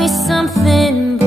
me something, boy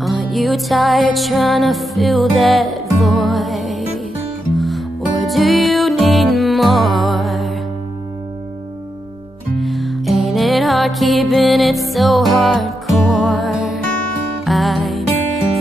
Aren't you tired trying to fill that void? Or do you need more? Ain't it hard keeping it so hardcore? I'm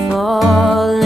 falling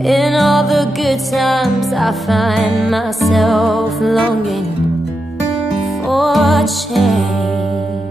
In all the good times I find myself longing change.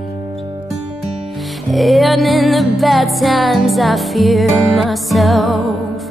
And in the bad times I fear myself.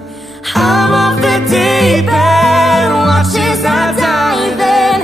I'm off the deep end, watch as I dive in.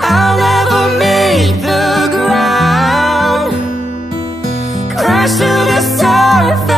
I'll never make the ground. Crash to the surface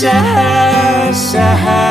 shadows, shadows